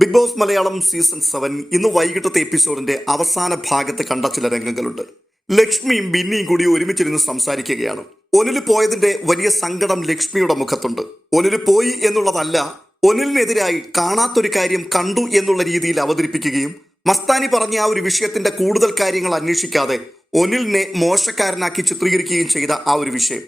Big Boss Malayalam season seven ഇന്ന് വൈകിട്ടത്തെ എപ്പിസോഡിന്റെ അവസാന ഭാഗത്ത് കണ്ട ചില രംഗങ്ങളുണ്ട്. ലക്ഷ്മിയും ബിന്നിയും കൂടി ഒരുമിച്ചിരുന്ന് സംസാരിക്കുകയാണ്. ഒനിൽ പോയതിന്റെ വലിയ സങ്കടം ലക്ഷ്മിയുടെ മുഖത്തുണ്ട്. ഒനിൽ പോയി എന്നുള്ളതല്ല ഒനിലിനെതിരായി കാണാത്തൊരു കാര്യം കണ്ടു എന്നുള്ള രീതിയിൽ അവതരിപ്പിക്കുകയും മസ്താനി പറഞ്ഞ ആ ഒരു വിഷയത്തിന്റെ കൂടുതൽ കാര്യങ്ങൾ അന്വേഷിക്കാതെ ഒനിലിനെ മോശക്കാരനാക്കി ചിത്രീകരിക്കുകയും ചെയ്ത ആ ഒരു വിഷയം.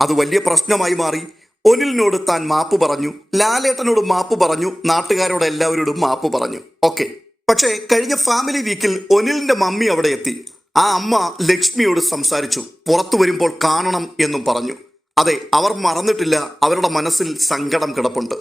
അത് വലിയ പ്രശ്നമായി മാറി. ഒനിലിനോട് താൻ മാപ്പ് പറഞ്ഞു ലാലേട്ടനോട് മാപ്പ് പറഞ്ഞു നാട്ടുകാരോട് എല്ലാവരോടും മാപ്പ് പറഞ്ഞു. ഓക്കെ. പക്ഷേ കഴിഞ്ഞ ഫാമിലി വീക്കിൽ ഒനിലിന്റെ മമ്മി അവിടെ എത്തി. ആ അമ്മ ലക്ഷ്മിയോട് സംസാരിച്ചു പുറത്തു വരുമ്പോൾ കാണണം എന്നും പറഞ്ഞു. അതെ അവർ മറന്നിട്ടില്ല അവരുടെ മനസ്സിൽ സങ്കടം കിടപ്പുണ്ട്.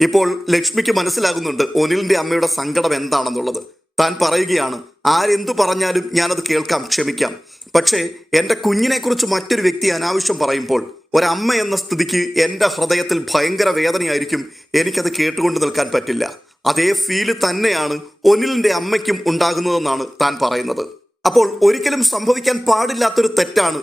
ഇപ്പോൾ ലക്ഷ്മിക്ക് മനസ്സിലാകുന്നുണ്ട് ഒനിലിന്റെ അമ്മയുടെ സങ്കടം എന്താണെന്നുള്ളത്. താൻ പറയുകയാണ് ആരെന്തു പറഞ്ഞാലും ഞാനത് കേൾക്കാം ക്ഷമിക്കാം. പക്ഷേ എന്റെ കുഞ്ഞിനെക്കുറിച്ച് മറ്റൊരു വ്യക്തി അനാവശ്യം പറയുമ്പോൾ ഒരമ്മ എന്ന സ്ഥിതിക്ക് എന്റെ ഹൃദയത്തിൽ ഭയങ്കര വേദനയായിരിക്കും. എനിക്കത് കേട്ടുകൊണ്ട് നിൽക്കാൻ പറ്റില്ല. അതേ ഫീൽ തന്നെയാണ് ഒനിലിന്റെ അമ്മയ്ക്കും ഉണ്ടാകുന്നതെന്നാണ് താൻ പറയുന്നത്. അപ്പോൾ ഒരിക്കലും സംഭവിക്കാൻ പാടില്ലാത്തൊരു തെറ്റാണ്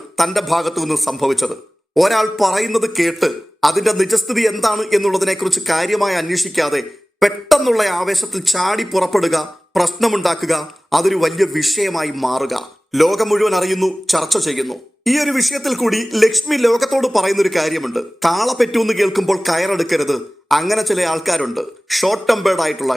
തന്റെ ഭാഗത്തു നിന്ന് സംഭവിച്ചത്. ഒരാൾ പറയുന്നത് കേട്ട് അതിന്റെ നിജസ്ഥിതി എന്താണ് എന്നുള്ളതിനെക്കുറിച്ച് കാര്യമായി അന്വേഷിക്കാതെ പെട്ടെന്നുള്ള ആവേശത്തിൽ ചാടി പുറപ്പെടുക പ്രശ്നമുണ്ടാക്കുക അതൊരു വലിയ വിഷയമായി മാറുക. ലോകം മുഴുവൻ അറിയുന്നു ചർച്ച ചെയ്യുന്നു. ഈ ഒരു വിഷയത്തിൽ കൂടി ലക്ഷ്മി ലോകത്തോട് പറയുന്ന ഒരു കാര്യമുണ്ട്. കാള പെറ്റൂന്ന് കേൾക്കുമ്പോൾ കയറെടുക്കരുത്. അങ്ങനെ ചില ആൾക്കാരുണ്ട്. ഷോർട്ട് ടെമ്പേർഡ് ആയിട്ടുള്ള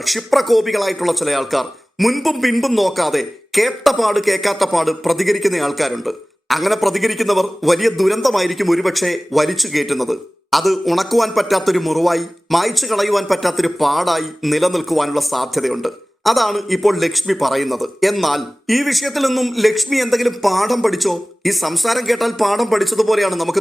ക്ഷിപ്രകോപികളായിട്ടുള്ള ചില ആൾക്കാർ. മുൻപും പിൻപും നോക്കാതെ കേട്ട പാട് കേൾക്കാത്ത പാട് പ്രതികരിക്കുന്ന ആൾക്കാരുണ്ട്. അങ്ങനെ പ്രതികരിക്കുന്നവർ വലിയ ദുരന്തമായിരിക്കും ഒരുപക്ഷെ വലിച്ചു കയറ്റുന്നത്. അത് ഉണക്കുവാൻ പറ്റാത്തൊരു മുറിവായി മായ്ച്ചു കളയുവാൻ പറ്റാത്തൊരു പാടായി നിലനിൽക്കുവാനുള്ള സാധ്യതയുണ്ട്. അതാണ് ഇപ്പോൾ ലക്ഷ്മി പറയുന്നത്. എന്നാൽ ഈ വിഷയത്തിൽ നിന്നും ലക്ഷ്മി എന്തെങ്കിലും പാഠം പഠിച്ചോ? ഈ സംസാരം കേട്ടാൽ പാഠം പഠിച്ചതുപോലെയാണ് നമുക്ക്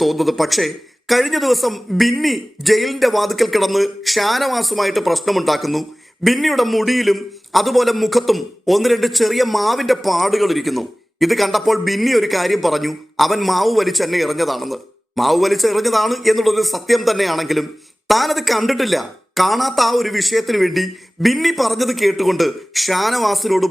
തോന്നുന്നത്. പക്ഷേ കഴിഞ്ഞ ദിവസം ബിന്നി ജയിലിന്റെ വാതിക്കൽ കിടന്ന് ഷാനവാസുമായിട്ട് പ്രശ്നമുണ്ടാക്കുന്നു. ബിന്നിയുടെ മുടിയിലും അതുപോലെ മുഖത്തും ഒന്ന് രണ്ട് ചെറിയ മാവിന്റെ പാടുകൾ ഇരിക്കുന്നു. ഇത് കണ്ടപ്പോൾ ബിന്നി ഒരു കാര്യം പറഞ്ഞു. അവൻ മാവ് വലിച്ച് എന്നെ എറിഞ്ഞതാണെന്ന്. മാവ് വലിച്ച് എറിഞ്ഞതാണ് എന്നുള്ളൊരു സത്യം തന്നെയാണെങ്കിലും താനത് കണ്ടിട്ടില്ല. കാണാത്ത ആ ഒരു വിഷയത്തിന് വേണ്ടി ബിന്നി പറഞ്ഞത് കേട്ടുകൊണ്ട് ഷാനവാസിനോട്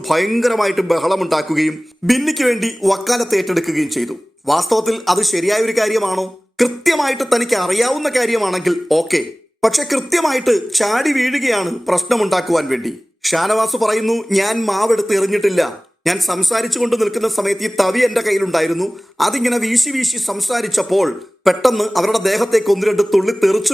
ഭയങ്കരമായിട്ട് ബഹളമുണ്ടാക്കുകയും ബിന്നിക്ക് വേണ്ടി വക്കാലത്ത് ഏറ്റെടുക്കുകയും ചെയ്തു. വാസ്തവത്തിൽ അത് ശരിയായ ഒരു കാര്യമാണോ? കൃത്യമായിട്ട് തനിക്ക് അറിയാവുന്ന കാര്യമാണെങ്കിൽ ഓക്കെ. പക്ഷെ കൃത്യമായിട്ട് ചാടി വീഴുകയാണ് പ്രശ്നമുണ്ടാക്കുവാൻ വേണ്ടി. ഷാനവാസ് പറയുന്നു ഞാൻ മാവെടുത്ത് എറിഞ്ഞിട്ടില്ല. ഞാൻ സംസാരിച്ചു കൊണ്ട് നിൽക്കുന്ന സമയത്ത് ഈ തവി എന്റെ കയ്യിലുണ്ടായിരുന്നു. അതിങ്ങനെ വീശി വീശി സംസാരിച്ചപ്പോൾ പെട്ടെന്ന് അവരുടെ ദേഹത്തേക്ക് ഒന്ന് രണ്ട് തുള്ളി തെറിച്ചു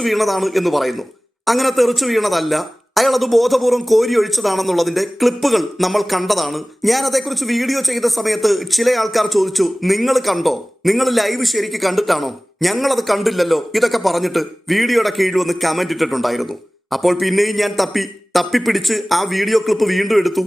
വീണതാണ് എന്ന് പറയുന്നു. അങ്ങനെ തെറിച്ചു വീണതല്ല. അയാൾ അത് ബോധപൂർവം കോരി ഒഴിച്ചതാണെന്നുള്ളതിന്റെ ക്ലിപ്പുകൾ നമ്മൾ കണ്ടതാണ്. ഞാൻ അതേക്കുറിച്ച് വീഡിയോ ചെയ്ത സമയത്ത് ചില ആൾക്കാർ ചോദിച്ചു നിങ്ങൾ കണ്ടോ? നിങ്ങൾ ലൈവ് ശരിക്ക് കണ്ടിട്ടാണോ? ഞങ്ങളത് കണ്ടില്ലല്ലോ. ഇതൊക്കെ പറഞ്ഞിട്ട് വീഡിയോയുടെ കീഴിൽ വന്ന് കമന്റ് ഇട്ടിട്ടുണ്ടായിരുന്നു. അപ്പോൾ പിന്നെയും ഞാൻ തപ്പി തപ്പിപ്പിടിച്ച് ആ വീഡിയോ ക്ലിപ്പ് വീണ്ടും എടുത്തു.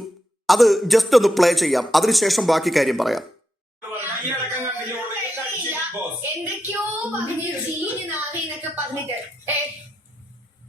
അത് ജസ്റ്റ് ഒന്ന് പ്ലേ ചെയ്യാം. അതിനുശേഷം ബാക്കി കാര്യം പറയാം.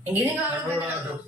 എങ്കിൽ നിങ്ങൾ അവിടെ തന്നെ കിടക്കും.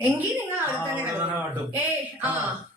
എങ്കിൽ നിങ്ങൾ അവിടെ തന്നെ കിടക്കും. ഏ ആ.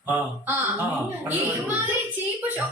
ആ ആ ഈ ഇമാതിരി ചീപ്പ് ഷോ.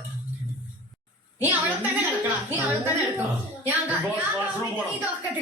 നീ അവിടെ തന്നെ നീ അവിടെ തന്നെ ഞാൻ നീ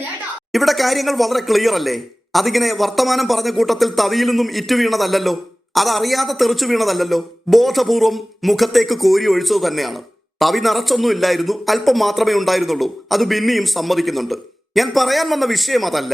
കേട്ടോ. ഇവിടെ കാര്യങ്ങൾ വളരെ ക്ലിയർ അല്ലേ? അതിങ്ങനെ വർത്തമാനം പറഞ്ഞ കൂട്ടത്തിൽ തവിയിൽ നിന്നും ഇറ്റു വീണതല്ലല്ലോ. അതറിയാതെ തെറിച്ചു വീണതല്ലല്ലോ. ബോധപൂർവം മുഖത്തേക്ക് കോരി ഒഴിച്ചത് തന്നെയാണ്. തവി നിറച്ചൊന്നും ഇല്ലായിരുന്നു. അല്പം മാത്രമേ ഉണ്ടായിരുന്നുള്ളൂ. അത് ബിന്നിയും സമ്മതിക്കുന്നുണ്ട്. ഞാൻ പറയാൻ വന്ന വിഷയം അതല്ല.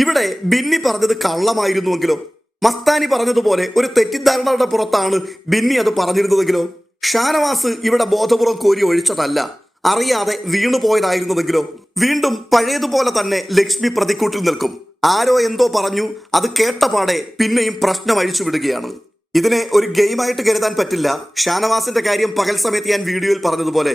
ഇവിടെ ബിന്നി പറഞ്ഞത് കള്ളമായിരുന്നുവെങ്കിലോ? മസ്താനി പറഞ്ഞതുപോലെ ഒരു തെറ്റിദ്ധാരണയുടെ പുറത്താണ് ബിന്നി അത് പറഞ്ഞിരുന്നതെങ്കിലോ? ഷാനവാസ് ഇവിടെ ബോധപൂർവം കോരി ഒഴിച്ചതല്ല. അറിയാതെ വീണു പോയതായിരുന്നതെങ്കിലോ? വീണ്ടും പഴയതുപോലെ തന്നെ ലക്ഷ്മി പ്രതിക്കൂട്ടിൽ നിൽക്കും. ആരോ എന്തോ പറഞ്ഞു അത് കേട്ടപാടെ പിന്നെയും പ്രശ്നം അഴിച്ചു വിടുകയാണ്. ഇതിനെ ഒരു ഗെയിമായിട്ട് കരുതാൻ പറ്റില്ല. ഷാനവാസിന്റെ കാര്യം പകൽ സമയത്ത് ഞാൻ വീഡിയോയിൽ പറഞ്ഞതുപോലെ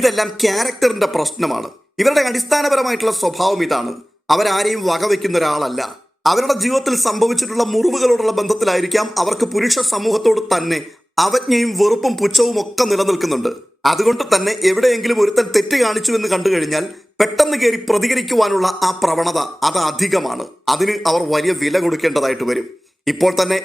ഇതെല്ലാം ക്യാരക്ടറിന്റെ പ്രശ്നമാണ്. ഇവരുടെ അടിസ്ഥാനപരമായിട്ടുള്ള സ്വഭാവം ഇതാണ്. അവരാരെയും വകവെക്കുന്ന ഒരാളല്ല. അവരുടെ ജീവിതത്തിൽ സംഭവിച്ചിട്ടുള്ള മുറിവുകളോടുള്ള ബന്ധത്തിലായിരിക്കാം അവർക്ക് പുരുഷ സമൂഹത്തോട് തന്നെ അവജ്ഞയും വെറുപ്പും പുച്ഛവും ഒക്കെ നിലനിൽക്കുന്നുണ്ട്. അതുകൊണ്ട് തന്നെ എവിടെയെങ്കിലും ഒരുത്തൻ തെറ്റ് കാണിച്ചു എന്ന് കണ്ടു കഴിഞ്ഞാൽ പെട്ടെന്ന് കയറി പ്രതികരിക്കുവാനുള്ള ആ പ്രവണത അത് അധികമാണ്. അതിന് അവർ വലിയ വില കൊടുക്കേണ്ടതായിട്ട് വരും. ഇപ്പോൾ തന്നെ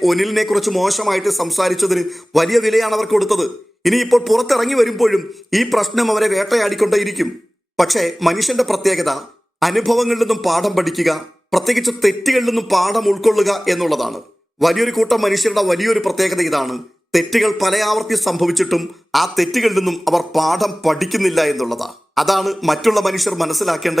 ഒനിലിനെ കുറിച്ച് മോശമായിട്ട് സംസാരിച്ചതിന് വലിയ വിലയാണ് അവർ കൊടുത്തത്. ഇനിയിപ്പോൾ പുറത്തിറങ്ങി വരുമ്പോഴും ഈ പ്രശ്നം അവരെ വേട്ടയാടിക്കൊണ്ടേയിരിക്കും. പക്ഷേ മനുഷ്യന്റെ പ്രത്യേകത അനുഭവങ്ങളിൽ നിന്നും പാഠം പഠിക്കുക പ്രത്യേകിച്ച് തെറ്റുകളിൽ നിന്നും പാഠം ഉൾക്കൊള്ളുക എന്നുള്ളതാണ്. വലിയൊരു കൂട്ടം മനുഷ്യരുടെ വലിയൊരു പ്രത്യേകത ഇതാണ്. തെറ്റുകൾ പല ആവർത്തി സംഭവിച്ചിട്ടും ആ തെറ്റുകളിൽ നിന്നും അവർ പാഠം പഠിക്കുന്നില്ല എന്നുള്ളതാണ്. അതാണ് മറ്റുള്ള മനുഷ്യർ മനസ്സിലാക്കേണ്ട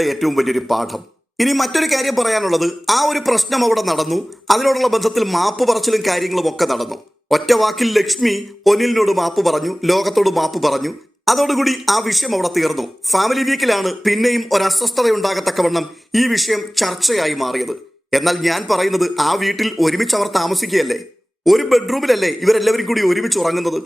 ഏറ്റവും വലിയൊരു പാഠം. ഇനി മറ്റൊരു കാര്യം പറയാനുള്ളത് ആ ഒരു പ്രശ്നം അവിടെ നടന്നു. അതിനോടുള്ള ബന്ധത്തിൽ മാപ്പ് പറച്ചിലും കാര്യങ്ങളും ഒക്കെ നടന്നു. ഒറ്റ വാക്കിൽ ലക്ഷ്മി ഒനിലിനോട് മാപ്പ് പറഞ്ഞു ലോകത്തോട് മാപ്പ് പറഞ്ഞു. അതോടുകൂടി ആ വിഷയം അവിടെ തീർന്നു. ഫാമിലി വീക്കിലാണ് പിന്നെയും ഒരു അസ്വസ്ഥതയുണ്ടാകത്തക്കവണ്ണം ഈ വിഷയം ചർച്ചയായി മാറിയത്. എന്നാൽ ഞാൻ പറയുന്നത് ആ വീട്ടിൽ ഒരുമിച്ച് അവർ താമസിക്കുകയല്ലേ? ഒരു ബെഡ്റൂമിലല്ലേ ഇവരെല്ലാവരും കൂടി ഒരുമിച്ച് ഉറങ്ങുന്നത്?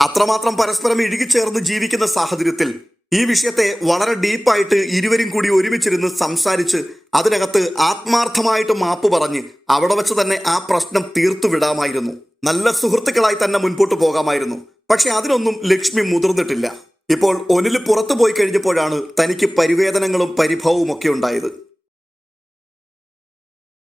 അത്രമാത്രം പരസ്പരം ഇഴുകിച്ചേർന്ന് ജീവിക്കുന്ന സാഹചര്യത്തിൽ ഈ വിഷയത്തെ വളരെ ഡീപ്പായിട്ട് ഇരുവരും കൂടി ഒരുമിച്ചിരുന്ന് സംസാരിച്ച് അതിനകത്ത് ആത്മാർത്ഥമായിട്ട് മാപ്പ് പറഞ്ഞ് അവിടെ വെച്ച് തന്നെ ആ പ്രശ്നം തീർത്തു വിടാമായിരുന്നു. നല്ല സുഹൃത്തുക്കളായി തന്നെ മുൻപോട്ട് പോകാമായിരുന്നു. പക്ഷെ അതിനൊന്നും ലക്ഷ്മി മുതിർന്നിട്ടില്ല. ഇപ്പോൾ ഒനിൽ പുറത്തു പോയി കഴിഞ്ഞപ്പോഴാണ് തനിക്ക് പരിവേദനങ്ങളും പരിഭവവും ഒക്കെ ഉണ്ടായത്.